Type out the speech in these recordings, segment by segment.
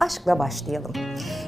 aşkla başlayalım.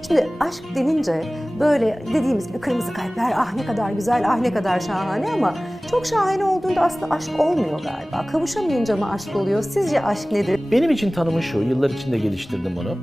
Şimdi aşk denince böyle dediğimiz gibi kırmızı kalpler ah ne kadar güzel, ah ne kadar şahane ama çok şahane olduğunda aslında aşk olmuyor galiba. Kavuşamayınca mı aşk oluyor? Sizce aşk nedir? Benim için tanımı şu, yıllar içinde geliştirdim bunu.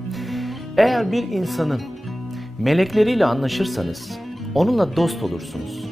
Eğer bir insanın melekleriyle anlaşırsanız onunla dost olursunuz.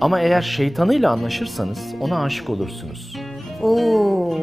Ama eğer şeytanıyla anlaşırsanız ona aşık olursunuz. Oo.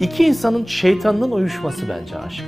İki insanın şeytanının uyuşması bence aşk.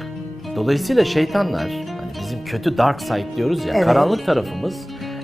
Dolayısıyla şeytanlar, hani bizim kötü dark side diyoruz ya, Evet. karanlık tarafımız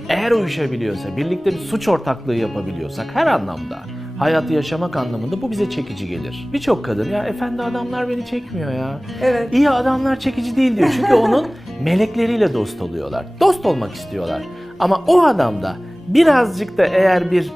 eğer uyuşabiliyorsa, birlikte bir suç ortaklığı yapabiliyorsak her anlamda, hayatı yaşamak anlamında bu bize çekici gelir. Birçok kadın ya efendi adamlar beni çekmiyor ya. Evet. İyi adamlar çekici değil diyor. Çünkü onun melekleriyle dost oluyorlar. Dost olmak istiyorlar. Ama o adamda birazcık da eğer bir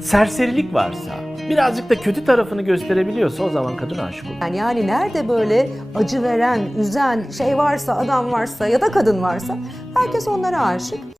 serserilik varsa, birazcık da kötü tarafını gösterebiliyorsa o zaman kadın aşık olur. Yani, yani nerede böyle acı veren, üzen şey varsa, adam varsa ya da kadın varsa herkes onlara aşık.